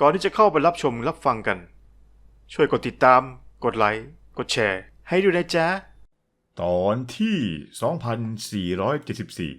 ก่อนที่จะเข้าไปรับชมรับฟังกัน ช่วยกดติดตาม กดไลค์ กดแชร์ ให้ด้วยนะจ๊ะ ตอนที่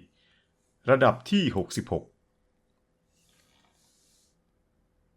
2474 ระดับที่ 66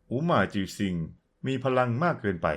อูมาจิวซิงมีพลังมากเกินไป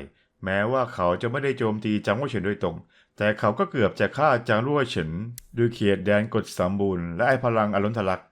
แม้ว่าเขาจะไม่ได้โจมตีจางว่เฉินโดยตรง แต่เขาก็เกือบจะฆ่าจางรั่วเฉินด้วยเขตแดนกฎสมบูรณ์และไอพลังอล้นทะลัก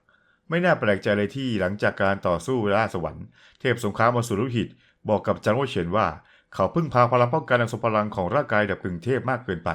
ไม่น่าแปลกใจเลยที่หลังจากการต่อสู้ล่าสวรรค์เทพสงครามอสูรหิต บอกกับจางว่าเฉินว่า เขาพึ่งพาพลังป้องกันอันทรงพลังของร่างกายดับกึ่งเทพมากเกินไป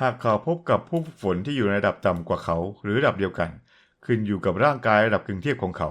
หากเขาพบกับผู้ฝึกฝนที่อยู่ในระดับต่ำกว่าเขาหรือระดับเดียวกัน ขึ้นอยู่กับร่างกายระดับกึ่งเทพของเขา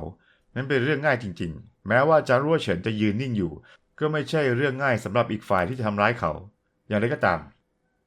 นั้นเป็นเรื่องง่ายจริง ๆ แม้ว่าจารั่วเฉินจะยืนนิ่งอยู่ ก็ไม่ใช่เรื่องง่ายสำหรับอีกฝ่ายที่จะทำร้ายเขา อย่างไรก็ตาม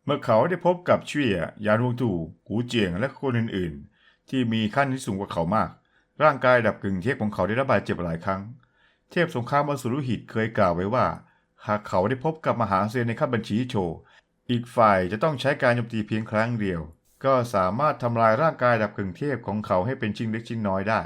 เมื่อเขาได้พบกับเชี่ยยานวงตู่กูเจียงและคนอื่น ๆ ที่มีขั้นที่สูงกว่าเขามาก ร่างกายดับกึ่งเทพของเขาได้รับบาดเจ็บหลายครั้ง เทพสงครามอสุรหิตเคยกล่าวไว้ว่า หากเขาได้พบกับมหาเซนในขั้นบัญชีโชอีกฝ่ายจะต้องใช้การโจมตีเพียงครั้งเดียว ก็สามารถทำลายร่างกายดับกึ่งเทพของเขาให้เป็นชิ้นเล็กชิ้นน้อยได้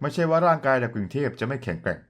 ไม่ใช่ว่าร่างกายดับกึ่งเทพจะไม่แข็งแกร่ง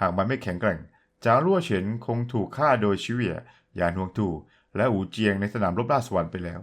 หากมันไม่แข็งแกร่งจารั่วเฉินคงถูกฆ่าโดยชิเวียยานวงตูและอูเจียงในสนามรบราสวรรค์ไปแล้ว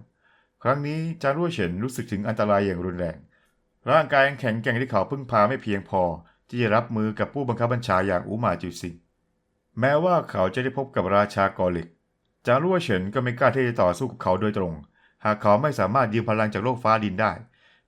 ครั้งนี้จารั่วเฉินรู้สึกถึงอันตรายอย่างรุนแรง ร่างกายแข็งแกร่งที่เขาพึ่งพาไม่เพียงพอ ที่จะรับมือกับผู้บังคับบัญชาอย่างอูมาจิวซิงแม้ว่าเขาจะได้พบกับราชากอเล็กจางรั่วเฉินก็ไม่กล้าที่จะต่อสู้กับเขาโดยตรง หากเขาไม่สามารถยืมพลังจากโลกฟ้าดินได้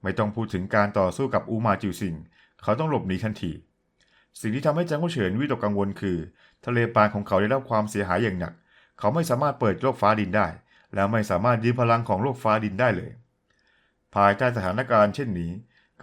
ไม่ต้องพูดถึงการต่อสู้กับอูมาจิวซิงเขาต้องหลบหนีทันที สิ่งที่ทำให้จางรั่วเฉินวิตกกังวลคือ ทะเลปานของเขาได้รับความเสียหายอย่างหนัก เขาไม่สามารถเปิดโลกฟ้าดินได้ และไม่สามารถยืมพลังของโลกฟ้าดินได้เลย ภายใต้สถานการณ์เช่นนี้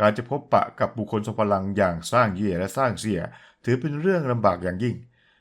การจะพบปะกับบุคคลทรงพลังอย่างสร้างเย่และสร้างเสีย ถือเป็นเรื่องลำบากอย่างยิ่ง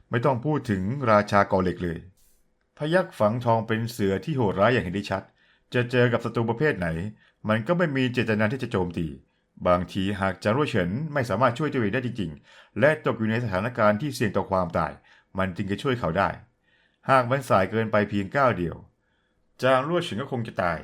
ไม่ต้องพูดถึงราชากอเหล็กเลย พยักฝังทองเป็นเสือที่โหดร้ายอย่างเห็นได้ชัด จะเจอกับศัตรูประเภทไหน มันก็ไม่มีเจตนาที่จะโจมตี บางทีหากจารวเฉินไม่สามารถช่วยตัวเองได้จริงๆ และตกอยู่ในสถานการณ์ที่เสี่ยงต่อความตาย มันจึงจะช่วยเขาได้ หากมันสายเกินไปเพียงก้าวเดียว จางรั่วเฉินก็คงจะตาย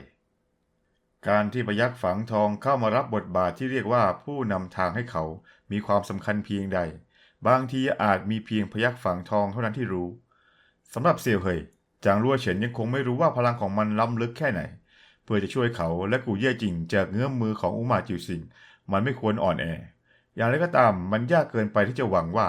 การที่พยักฝังทองเข้ามารับบทบาทที่เรียกว่าผู้นำทางให้เขามีความสำคัญเพียงใด บางทีอาจมีเพียงพยักฝังทองเท่านั้นที่รู้สำหรับเซียวเฮยจางรั่วเฉินยังคงไม่รู้ว่าพลังของมันล้ำลึกแค่ไหน เพื่อจะช่วยเขาและกูเย่จริงจากเงื้อมมือของอุมาจิวซิงมันไม่ควรอ่อนแอ อย่างไรก็ตามมันยากเกินไปที่จะหวังว่า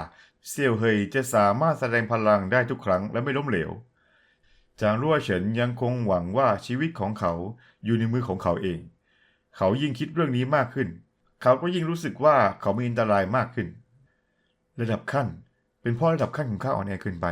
เซียวเฮยจะสามารถแสดงพลังได้ทุกครั้งและไม่ล้มเหลว จางรั่วเฉินยังคงหวังว่าชีวิตของเขาอยู่ในมือของเขาเอง เขายิ่งคิดเรื่องนี้มากขึ้น เขาก็ยิ่งรู้สึกว่าเขามีอันตรายมากขึ้น ระดับขั้น เป็นพราะระดับขั้นของข้าอ่อนแอเกินไป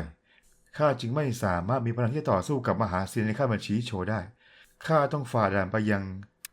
ข้าจึงไม่สามารถมีพลังที่ต่อสู้กับมหาเซียนในขั้นบัญชีโชว์ได้ข้าต้องฝ่าด่านไปยัง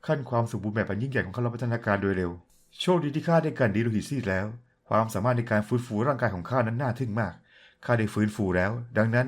ขั้นความสมบูรณ์แบบอันยิ่งใหญ่ของข้าและพัฒนาการโดยเร็ว โชคดีที่ข้าได้การดีโลหิตซีดแล้ว ความสามารถในการฟื้นฟูร่างกายของข้านั้นน่าทึ่งมากข้าได้ฟื้นฟูแล้ว ดังนั้น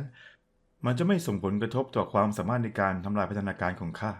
มันจะไม่ส่งผลกระทบต่อความสามารถในการทำลายพัฒนาการของข้า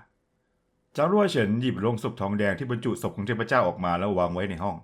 จางรั่วเฉินหยิบโลงศพทองแดงที่บรรจุศพของเทพเจ้าออกมาแล้ววางไว้ในห้อง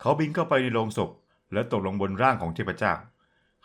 เขาบินเข้าไปในโลงศพ และตกลงบนร่างของเทพเจ้า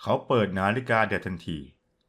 เขาเปิดนาฬิกาแดดทันที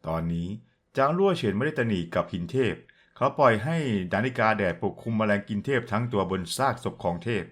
ตอนนี้จางรั่วเฉินไม่ได้ตะหนีกับหินเทพ เขาปล่อยให้นาฬิกาแดดปกคลุมแมลงกินเทพทั้งตัวบนซากศพของเทพ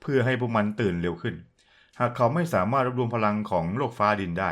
เพื่อให้พวกมันตื่นเร็วขึ้น หากเขาไม่สามารถรวบรวมพลังของโลกฟ้าดินได้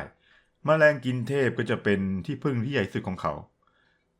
แมลงกินเทพก็จะเป็นที่พึ่งที่ใหญ่สุดของเขา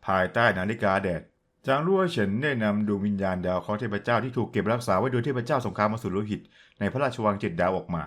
ภายใต้นาฬิกาแดดจางรั่วเฉินได้นำดวงวิญญาณดาวเคราะห์เทพเจ้าที่ถูกเก็บรักษาไว้โดยเทพเจ้าสงครามอสูรโลหิต ในพระราชวังเจ็ดดาวออกมา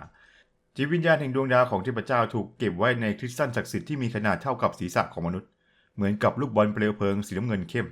จิตวิญญาณแห่งดวงดาวของเทพเจ้าถูกเก็บไว้ในคริสตัลศักดิ์สิทธิ์ที่มีขนาดเท่ากับศีรษะของมนุษย์ เหมือนกับลูกบอลเปลวเพลิงสีน้ำเงินเข้ม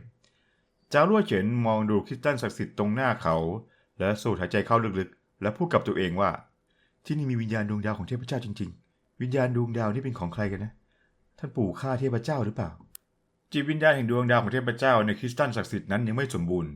จางรั่วเฉินมองดูคริสตัลศักดิ์สิทธิ์ตรงหน้าเขา และสูดหายใจเข้าลึกๆ และพูดกับตัวเองว่า ที่นี่มีวิญญาณดวงดาวของเทพเจ้าจริง ๆ วิญญาณดวงดาวนี่เป็นของใครกันนะ ท่านปู่ฆ่าเทพเจ้าหรือเปล่า จิตวิญญาณแห่งดวงดาวของเทพเจ้าในคริสตัลศักดิ์สิทธิ์นั้นยังไม่สมบูรณ์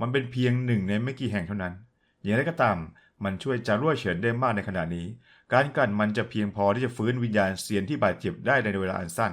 มันเป็นเพียงหนึ่งในไม่กี่แห่งเท่านั้น อย่างไรก็ตามมันช่วยจารั่วเฉินได้มากในขณะนี้ การกลั่นมันจะเพียงพอที่จะฟื้นวิญญาณเซียนที่บาดเจ็บได้ในเวลาอันสั้น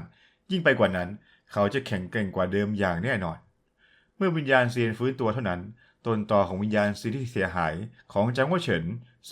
ยิ่งไปกว่านั้น เขาจะแข็งแกร่งกว่าเดิมอย่างแน่นอน เมื่อวิญญาณเซียนฟื้นตัวเท่านั้น ต้นต่อของวิญญาณเซียนที่เสียหายของจางว่าเฉิน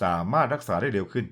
สามารถรักษาได้เร็วขึ้น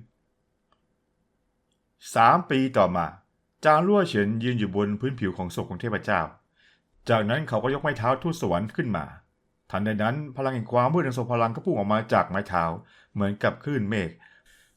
สามปีต่อมา จางรั่วเฉินยืนอยู่บนพื้นผิวของศพของเทพเจ้า จากนั้นเขาก็ยกไม้เท้าทูตสวรรค์ขึ้นมา ทันใดนั้นพลังแห่งความมืดแห่งทรงพลังก็พุ่งออกมาจากไม้เท้า เหมือนกับคลื่นเมฆ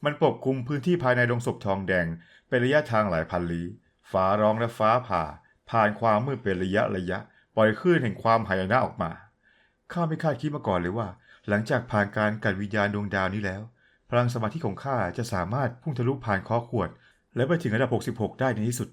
มันปกคลุมพื้นที่ภายในดงศพทองแดง เป็นระยะทางหลายพันลี้ฟ้าร้องและฟ้าผ่า ผ่านความมืดเป็นระยะระยะ ปล่อยคลื่นแห่งความหายนะออกมา ข้าไม่คาดคิดมาก่อนเลยว่า หลังจากผ่านการกัดวิญญาณดวงดาวนี้แล้ว พลังสมาธิของข้าจะสามารถพุ่งทะลุผ่านคอขวด และไปถึงระดับ 66 ได้ในที่สุด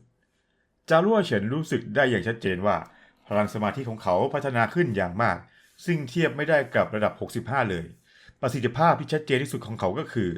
จารั่วเฉินรู้สึกได้อย่างชัดเจนว่า พลังสมาธิของเขาพัฒนาขึ้นอย่างมาก ซึ่งเทียบไม่ได้กับระดับ 65 เลย ประสิทธิภาพที่ชัดเจนที่สุดของเขาก็คือ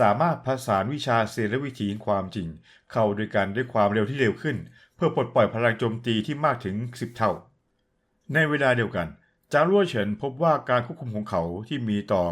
สามารถผสานวิชาเซนและวิถีความจริง เข้าด้วยกันด้วยความเร็วที่เร็วขึ้น เพื่อปลดปล่อยพลังโจมตีที่มากถึง 10 เท่า ในเวลาเดียวกัน จารั่วเฉินพบว่าการควบคุมของเขาที่มีต่อ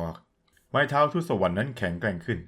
ไม้เท้าทุสวรรค์นั้นแข็งแกร่งขึ้น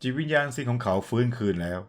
จิตวิญญาณซิงของเขาฟื้นคืนแล้ว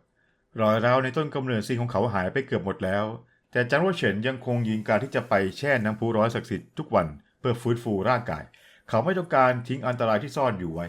รอยร้าวในต้นกำเนิดซิงของเขาหายไปเกือบหมดแล้ว แต่จางรั่วเฉินยังคงยืนการที่จะไปแช่น้ำพุร้อนศักดิ์สิทธิ์ทุกวันเพื่อฟื้นฟูร่างกาย เขาไม่ต้องการทิ้งอันตรายที่ซ่อนอยู่ไว้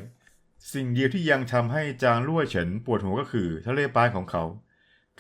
สิ่งเดียวที่ยังทำให้จางรั่วเฉินปวดหัวก็คือทะเลปานของเขา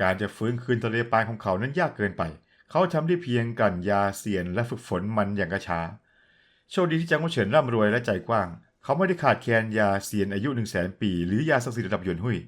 การจะฟื้นคืนทะเลปานของเขานั้นยากเกินไป เขาทำได้เพียงกันยาเสียนและฝึกฝนมันอย่างกระช้า โชคดีที่จางรั่วเฉินร่ำรวยและใจกว้าง เขาไม่ได้ขาดแคลนยาเซียนอายุหนึ่งแสนปี หรือยาศักดิ์สิทธิ์ระดับหยวนหุย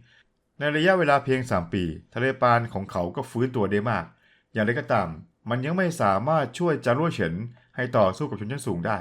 ในระยะเวลาเพียง 3 ปี ทะเลปานของเขาก็ฟื้นตัวได้มาก อย่างไรก็ตาม มันยังไม่สามารถช่วยจารั่เฉินให้ต่อสู้กับชนชั้นสูงได้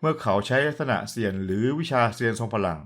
เมื่อเขาใช้ลักษณะเซียนหรือวิชาเซียนทรงพลัง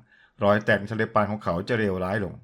รอยแตกในทะเลปานของเขาจะเลวร้ายลง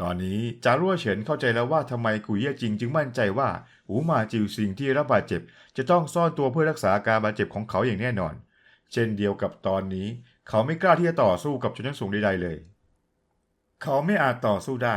ตอนนี้จารั่เฉินเข้าใจแล้วว่าทำไมกุยเย่จิงจึงมั่นใจว่าอูมาจิวซิงที่รับบาดเจ็บ จะต้องซ่อนตัวเพื่อรักษาอาการบาดเจ็บของเขาอย่างแน่นอน เช่นเดียวกับตอนนี้ เขาไม่กล้าที่จะต่อสู้กับชนชั้นสูงใดๆเลย เขาไม่อาจต่อสู้ได้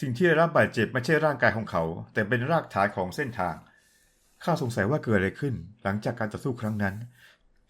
สิ่งที่ได้รับบาดเจ็บไม่ใช่ร่างกายของเขา แต่เป็นรากฐานของเส้นทางข้าสงสัยว่าเกิดอะไรขึ้น หลังจากการต่อสู้ครั้งนั้น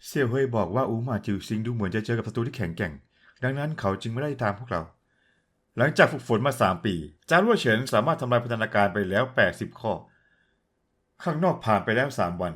เซียวเฮยบอกว่าอูมาจิวซิงดูเหมือนจะเจอกับศัตรูที่แข็งแกร่ง ดังนั้นเขาจึงไม่ได้ตามพวกเรา หลังจากฝึกฝนมา 3 ปี จารั่วเฉินสามารถทำลายพัฒนาการไปแล้ว 80 ข้อ ข้างนอกผ่านไปแล้ว 3 วัน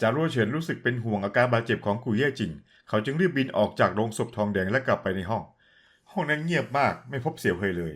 จารั่วเฉินรู้สึกเป็นห่วงอาการบาดเจ็บของกูเย่จิง เขาจึงรีบบินออกจากโรงศพทองแดงและกลับไปในห้อง ห้องนั้นเงียบมากไม่พบเสี่ยวเฮยเลย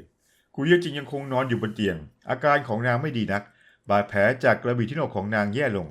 กูเย่จิงยังคงนอนอยู่บนเตียง อาการของนางไม่ดีนัก บาดแผลจากกระบี่ที่หน้าอกของนางแย่ลง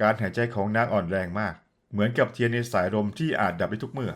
การหายใจของนางอ่อนแรงมาก เหมือนกับเทียนในสายลมที่อาจดับได้ทุกเมื่อ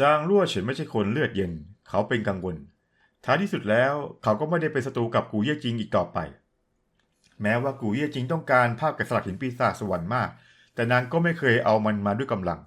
จางรั่วเฉินไม่ใช่คนเลือดเย็น เขาเป็นกังวล ท้ายที่สุดแล้วเขาก็ไม่ได้เป็นศัตรูกับกูเย่จิงอีกต่อไป แม้ว่ากูเย่จิงต้องการภาพแกะสลักหินปีศาจสวรรค์มาก แต่นางก็ไม่เคยเอามันมาด้วยกำลัง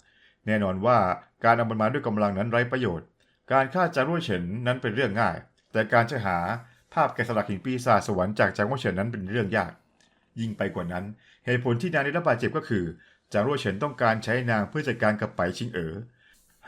แน่นอนว่าการเอามันมาด้วยกำลังนั้นไร้ประโยชน์ การฆ่าจางรั่เฉินนั้นเป็นเรื่องง่าย แต่การจะหาภาพแกะสลักหินปีศาจสวรรค์จากจางรั่วเฉินนั้นเป็นเรื่องยาก ยิ่งไปกว่านั้น เหตุผลที่นางได้รับบาดเจ็บก็คือจางรั่เฉินต้องการใช้นางเพื่อจัดการกับไปชิงเอ๋อ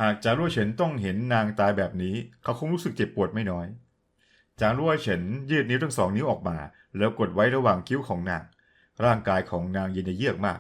หากจางรั่เฉินต้องเห็นนางตายแบบนี้ เขาคงรู้สึกเจ็บปวดไม่น้อยจางรั่วเฉินยืดนิ้วทั้งสองนิ้วออกมา แล้วกดไว้ระหว่างคิ้วของนาง ร่างกายของนางเย็นเยือกมาก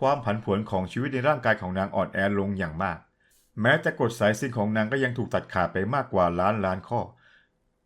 ความผันผวนของชีวิตในร่างกายของนางอ่อนแอลงอย่างมาก แม้แต่กฎสายสินของนางก็ยังถูกตัดขาดไปมากกว่าล้านล้านข้อ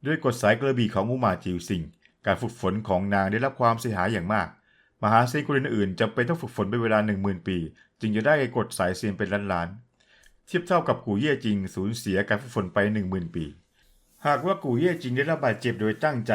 ด้วยกฎสายกระบี่ของมูมาจิวซิง การฝึกฝนของนางได้รับความเสียหายอย่างมาก มหาเซียนคนอื่นๆจำเป็นต้องฝึกฝนเป็นเวลาหนึ่งหมื่นปี จึงจะได้กฎสายเซียนเป็นล้านๆเทียบเท่ากับกูเย่จิงสูญเสียการฝึกฝนไปหนึ่งหมื่นปี หากว่ากูเย่จิงได้รับบาดเจ็บโดยตั้งใจ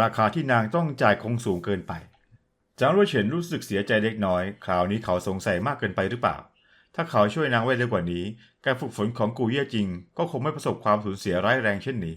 ราคาที่นางต้องจ่ายคงสูงเกินไปจางรั่วเฉินรู้สึกเสียใจเล็กน้อย คราวนี้เขาสงสัยมากเกินไปหรือเปล่า ถ้าเขาช่วยนางไว้เร็วกว่านี้ การฝึกฝนของกูเย่จริง ก็คงไม่ประสบความสูญเสียร้ายแรงเช่นนี้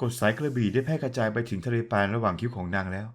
กฎสายกระบี่ได้แพร่กระจายไปถึงทะเลปานระหว่างคิ้วของนางแล้ว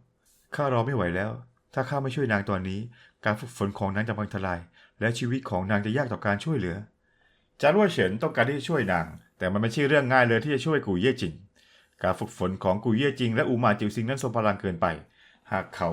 ข้ารอไม่ไหวแล้ว ถ้าข้าไม่ช่วยนางตอนนี้ การฝึกฝนของนางจะพังทลาย และชีวิตของนางจะยากต่อการช่วยเหลือจารั่วเฉินต้องการที่จะช่วยนาง แต่มันไม่ใช่เรื่องง่ายเลยที่จะช่วยกูเย่จริง การฝึกฝนของกูเย่จริง และอูมาจิวซิงนั้นทรงพลังเกินไป หากเขา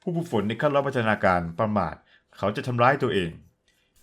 ผู้ฝึกฝนในขั้นรับพัฒนาการประมาท เขาจะทำร้ายตัวเอง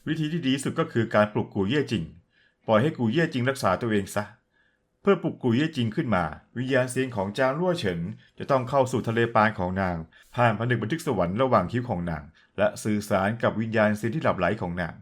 วิธีที่ดีที่สุดก็คือการปลุกกูเย่จริง ปล่อยให้กูเย่จริงรักษาตัวเองซะ เพื่อปลุกกูเย่จริงขึ้นมา วิญญาณเสียงของจางรั่วเฉิน จะต้องเข้าสู่ทะเลปานของนาง ผ่านผนึกบันทึกสวรรค์ระหว่างคิ้วของนาง และสื่อสารกับวิญญาณเสียงที่หลับไหลของนาง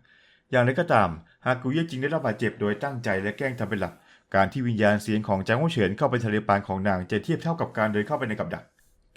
อย่างไรก็ตาม หากกูเย่จริงได้รับบาดเจ็บโดยตั้งใจและแกล้งทำเป็นหลัก การที่วิญญาณเสียงของจางรั่วเฉินเข้าไปทะเลปานของนาง จะเทียบเท่ากับการเดินเข้าไปในกับดัก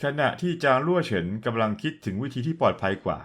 ขณะที่จางรั่วเฉินกำลังคิดถึงวิธีที่ปลอดภัยกว่า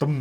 ตุ้ม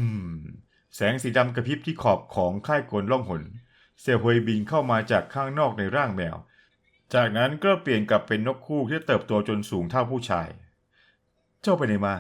แสงสีดำกระพริบที่ขอบของค่ายกลล่องหนเสี่ยวเฮยบินเข้ามาจากข้างนอกในร่างแมว จากนั้นก็เปลี่ยนกลับเป็นนกคู่ที่เติบโตจนสูงเท่าผู้ชาย เจ้าไปไหนมา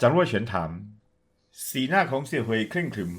จางรั่วเฉินถาม สีหน้าของเสี่ยวเฮยเคร่งขรึม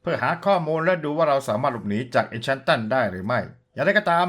เพื่อหาข้อมูลและดูว่าเราสามารถหลบหนีจากเอชันตันได้หรือไม่ อย่างไรก็ตาม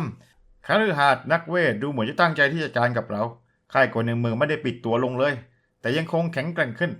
คาลือหาดนักเวทดูเหมือนจะตั้งใจที่จะการกับเรา ค่ายกลในเมืองไม่ได้ปิดตัวลงเลย แต่ยังคงแข็งแกร่งขึ้น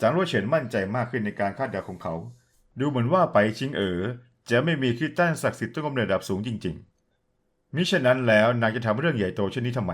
จางรั่วเฉินมั่นใจมากขึ้นในการคาดเดาของเขา ดูเหมือนว่าไปชิงเอ๋อจะไม่มีคริสตันศักดิ์สิทธิ์ต้นกำเนิดระดับสูงจริง ๆ มิฉะนั้นแล้วนางจะทำเรื่องใหญ่โตเช่นนี้ทำไม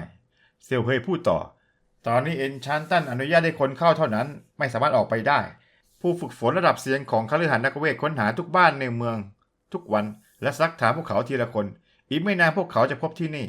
เซลเฮยพูดต่อ ตอนนี้เอ็นชานตันอนุญาตให้คนเข้าเท่านั้น ไม่สามารถออกไปได้ ผู้ฝึกฝนระดับเสียงของคฤหัสถ์นักเวทค้นหาทุกบ้านในเมือง ทุกวันและซักถามพวกเขาทีละคน อีกไม่นานพวกเขาจะพบที่นี่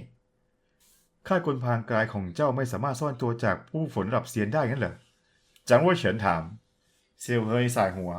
ข้าคนพรางกายของเจ้าไม่สามารถซ่อนตัวจากผู้ฝึกฝนระดับเซียนได้งั้นเหรอ จางเว่าเฉินถาม เซลเฮยสายหัว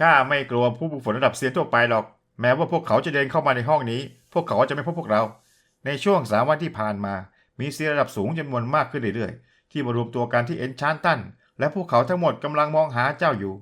ข้าไม่กลัวผู้ฝึกฝนระดับเซียนทั่วไปหรอก แม้ว่าพวกเขาจะเดินเข้ามาในห้องนี้ พวกเขาจะไม่พบพวกเรา ในช่วงสามวันที่ผ่านมา มีเซียนระดับสูงจำนวนมากขึ้นเรื่อยๆ ที่มารวมตัวกันที่เอ็นชานตัน และพวกเขาทั้งหมดกำลังมองหาเจ้าอยู่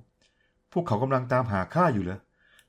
พวกเขากำลังตามหาข้าอยู่เหรอ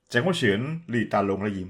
แจงว่าเฉินหลีตาลงและยิ้ม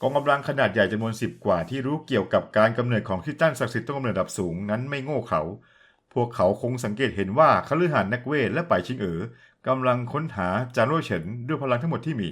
กองกำลังขนาดใหญ่จำนวนสิบกว่าที่รู้เกี่ยวกับการกำเนิดของคริสตันศักดิ์สิทธิ์ต้นกำเนิดระดับสูงนั้นไม่โง่เขา พวกเขาคงสังเกตเห็นว่าคฤหาสน์นักเวทและป่ายชิงเอ๋อกำลังค้นหาจางโรเฉินด้วยพลังทั้งหมดที่มี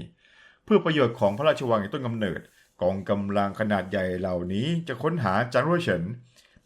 เพื่อประโยชน์ของพระราชวังในต้นกำเนิด กองกำลังขนาดใหญ่เหล่านี้จะค้นหาจางโรเฉิน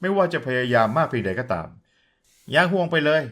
ไม่ว่าจะพยายามมากเพียงใดก็ตามอย่าห่วงไปเลย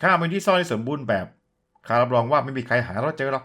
ข้ามีที่ซ่อนที่สมบูรณ์แบบข้ารับรองว่าไม่มีใครหาเราเจอหรอก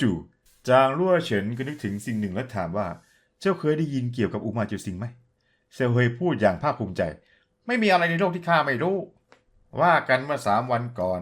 จู่ๆจางรั่วเฉินก็นึกถึงสิ่งหนึ่งและถามว่า เจ้าเคยได้ยินเกี่ยวกับอุมาจิวซิงไหมเซลเฮยพูดอย่างภาคภูมิใจ ไม่มีอะไรในโลกที่ข้าไม่รู้ ว่ากันเมื่อสามวันก่อน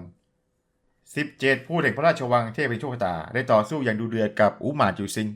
สิบเจ็ดผู้แห่งพระราชวังเทพเป็นโชคตา ได้ต่อสู้อย่างดูเดือดกับอุมาจิวซิง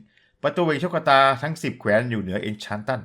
ประตูแห่งโชคชะตาทั้งสิบแขวนอยู่เหนือเอ็นชันตัน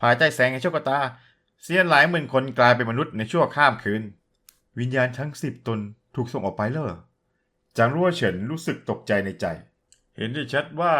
ภายใต้แสงแห่งโชคตาเซียนหลายหมื่นคนกลายเป็นมนุษย์ในชั่วข้ามคืน วิญญาณทั้งสิบตนถูกส่งออกไปแล้วเหรอจางรั่วเฉินรู้สึกตกใจในใจ เห็นได้ชัดว่า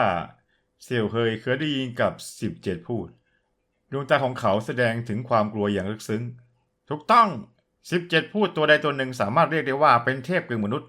เซียวเฮยเคยได้ยินกับสิบเจ็ดพูด ดวงตาของเขาแสดงถึงความกลัวอย่างลึกซึ้ง ถูกต้องสิบเจ็ดพูดตัวใดตัวหนึ่งสามารถเรียกได้ว่าเป็นเทพกึ่งมนุษย์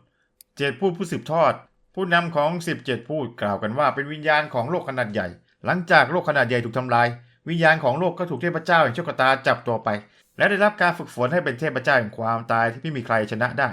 เจ็ดพูดผู้สืบทอด ผู้นำของสิบเจ็ดพูดกล่าวกันว่าเป็นวิญญาณของโลกขนาดใหญ่ หลังจากโลกขนาดใหญ่ถูกทำลาย วิญญาณของโลกก็ถูกเทพเจ้าแห่งโชคตาจับตัวไป และได้รับการฝึกฝนให้เป็นเทพเจ้าแห่งความตายที่ไม่มีใครชนะได้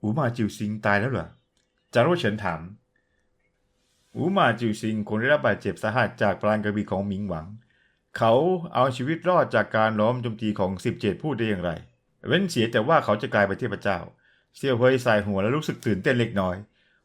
อูมาจิวซิงตายแล้วเหรอจางโรเฉินถามอูมาจิวซิงคงได้รับบาดเจ็บสาหัสจากพลังกระบี่ของหมิงหวัง เขาเอาชีวิตรอดจากการล้อมโจมตีของ 17 ผู้ได้อย่างไร เว้นเสียแต่ว่าเขาจะกลายเป็นเทพเจ้า เซียวเฮยสายหัวและรู้สึกตื่นเต้นเล็กน้อย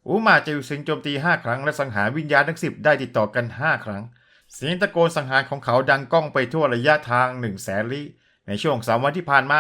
อูมาจิวซิงโจมตี 5 ครั้ง และสังหารวิญญาณทั้งสิบได้ติดต่อกัน 5 ครั้ง เสียงตะโกนสังหารของเขาดังก้องไปทั่วระยะทางหนึ่งแสนลี้ในช่วงสามวันที่ผ่านมา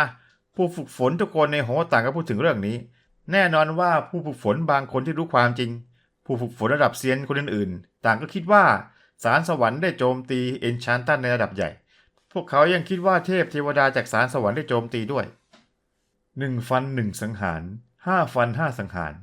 ผู้ฝึกฝนทุกคนในหอต่างก็พูดถึงเรื่องนี้ แน่นอนว่าผู้ฝึกฝนบางคนที่รู้ความจริง ผู้ฝึกฝนระดับเซียนคนอื่นๆ ต่างก็คิดว่า สารสวรรค์ได้โจมตีเอนชานตันในระดับใหญ่ พวกเขายังคิดว่าเทพเทวดาจากสารสวรรค์ได้โจมตีด้วยหนึ่งฟันหนึ่งสังหารห้าฟันห้าสังหาร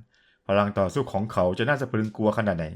พลังต่อสู้ของเขาจะน่าสะพรึงกลัวขนาดไหน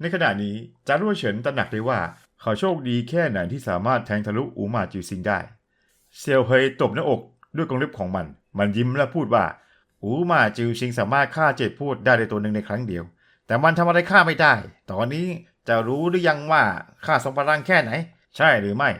ในขณะนี้จารุเฉินตระหนักได้ว่าเขาโชคดีแค่ไหนที่สามารถแทงทะลุอูมาจิวซิงได้เซียวเฮยตบหน้าอกด้วยกรงเล็บของมัน มันยิ้มและพูดว่า อูมาจิวซิงสามารถฆ่าเจ็ดพูดได้ในตัวหนึ่งในครั้งเดียว แต่มันทำอะไรข้าไม่ได้ ตอนนี้ จะรู้หรือยังว่าข้าทรงพลังแค่ไหน ใช่หรือไม่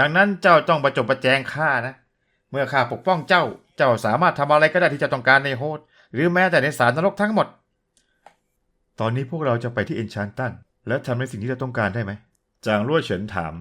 ดังนั้นเจ้าต้องประจบประแจงข้านะ เมื่อข้าปกป้องเจ้า เจ้าสามารถทำอะไรก็ได้ที่เจ้าต้องการในโฮสหรือแม้แต่ในสารนรกทั้งหมด ตอนนี้พวกเราจะไปที่เอนชานตันและทำในสิ่งที่เราต้องการได้ไหม จางรั่วเฉินถาม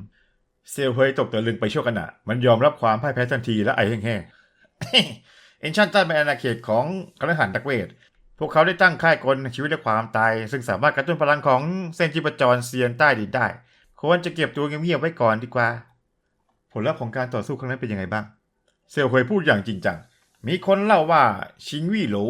เซลเฮยตกตะลึงไปชั่วขณะ มันยอมรับความพ่ายแพ้ทันทีและไอแห้งๆเอนชานตันเป็นอาณาเขตของคฤหันักเวท วกเขาได้ตั้งค่ายกลชีวิตและความตาย ซึ่งสามารถกระตุ้นพลังของเส้นชีพจรเซียนใต้ดินได้ ควรจะเก็บตัวเงียบๆไว้ก่อนดีกว่า ผลลัพธ์ของการต่อสู้ครั้งนั้นเป็นยังไงบ้าง เซลเฮยพูดอย่างจริงจัง มีคนเล่าว่าชิงวี่หลู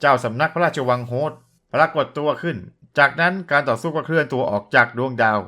เจ้าสำนักพระราชวังโฮสปรากฏตัวขึ้น จากนั้นการต่อสู้ก็เคลื่อนตัวออกจากดวงดาว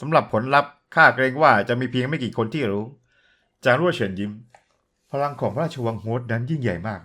สำหรับผลลัพธ์ข้าเกรงว่าจะมีเพียงไม่กี่คนที่รู้ จางรั่วเฉินยิ้ม พลังของพระราชวังโฮสนั้นยิ่งใหญ่มาก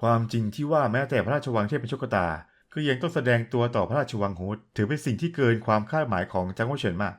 ความจริงที่ว่าแม้แต่พระราชวังเทพเป็นโชคตา ก็ยังต้องแสดงตัวต่อพระราชวังฮสต์ถือเป็นสิ่งที่เกินความคาดหมายของจางรั่วเฉินมาก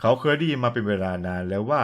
เขาเคยได้ยินมาเป็นเวลานานแล้วว่า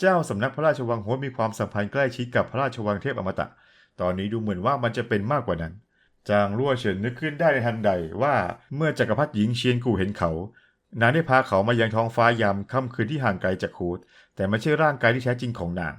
เจ้าสำนักพระราชวังฮสต์มีความสัมพันธ์ใกล้ชิดกับพระราชวังเทพอมตะ ตอนนี้ดูเหมือนว่ามันจะเป็นมากกว่านั้น จางรั่วเฉินนึกขึ้นได้ในทันใดว่าเมื่อจักรพรรดิหญิงเชียนกูเห็นเขานางได้พาเขามายังท้องฟ้ายามค่ำคืนที่ห่างไกลจากคูดแต่ไม่ใช่ร่างกายที่แท้จริงของนาง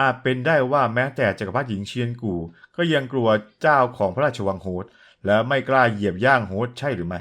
อาจเป็นได้ว่าแม้แต่จักรพรรดิหญิงเชียนกูก็ยังกลัวเจ้าของพระราชวังโฮสและไม่กล้าเหยียบย่างโฮสใช่หรือไม่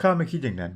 ข้าไม่คิดอย่างนั้น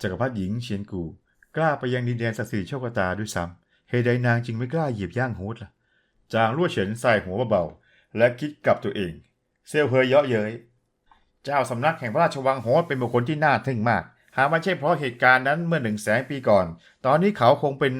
จักรพรรดิหญิงเชียนกู กล้าไปยังดินแดนศักดิ์สิทธิ์โชคตาด้วยซ้ำเหตุใดนางจึงไม่กล้าเหยียบย่างโฮสล่ะ จางรั่วเฉินใส่หัวเบาๆและคิดกับตัวเอง เซลเฮยเยาะเย้ยเจ้าสำนักแห่งพระราชวังโฮสเป็นบุคคลที่น่าทึ่งมาก หากไม่ใช่เพราะเหตุการณ์นั้นเมื่อหนึ่งแสนปีก่อน ตอนนี้เขาคงเป็น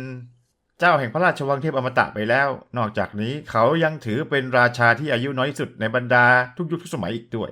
เจ้าแห่งพระราชวังเทพอมตะไปแล้ว นอกจากนี้เขายังถือเป็นราชาที่อายุน้อยที่สุดในบรรดาทุกยุคทุกสมัยอีกด้วย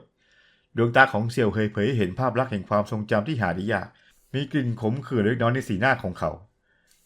ดวงตาของเซียวเฮยเผยเห็นภาพลักษณ์แห่งความทรงจำที่หาได้ยาก มีกลิ่นขมขื่นเล็กน้อยในสีหน้าของเขา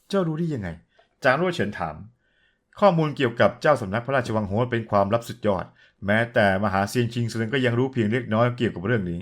เจ้ารู้ได้ยังไง จางรั่วเฉินถาม ข้อมูลเกี่ยวกับเจ้าสำนักพระราชวังโฮเป็นความลับสุดยอด แม้แต่มหาเซียนชิงซึงก็ยังรู้เพียงเล็กน้อยเกี่ยวกับเรื่องนี้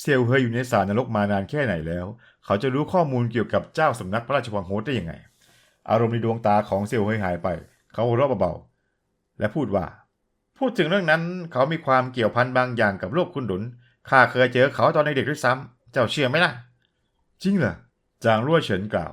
เซียวเฮยอยู่ในสารนรกมานานแค่ไหนแล้ว เขาจะรู้ข้อมูลเกี่ยวกับเจ้าสำนักพระราชวังโฮได้ยังไง อารมณ์ในดวงตาของเซียวเฮยหายไป เขาหัวเราะเบาๆและพูดว่า พูดถึงเรื่องนั้นเขามีความเกี่ยวพันบางอย่างกับโลกคุณดุนข้าเคยเจอเขาตอนในเด็กด้วยซ้ำเจ้าเชื่อไหมล่ะ จริงเหรอจางรั่วเฉินกล่าว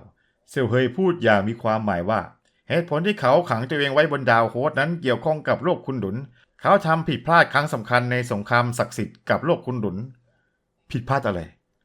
เซลเฮยพูดอย่างมีความหมายว่าเหตุผลที่เขาขังตัวเองไว้บนดาวโฮสนั้นเกี่ยวข้องกับโลกคุณดุน เขาทำผิดพลาดครั้งสำคัญในสงครามศักดิ์สิทธิ์กับโลกคุณดุน ผิดพลาดอะไร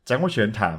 จางรั่วเฉินถาม